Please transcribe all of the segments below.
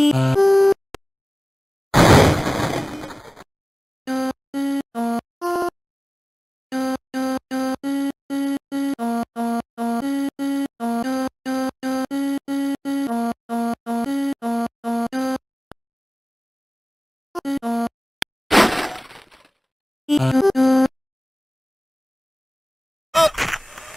you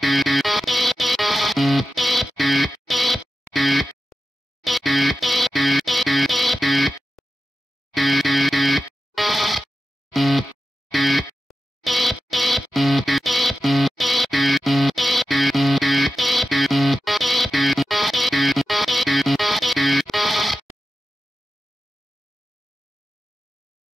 you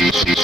Peace.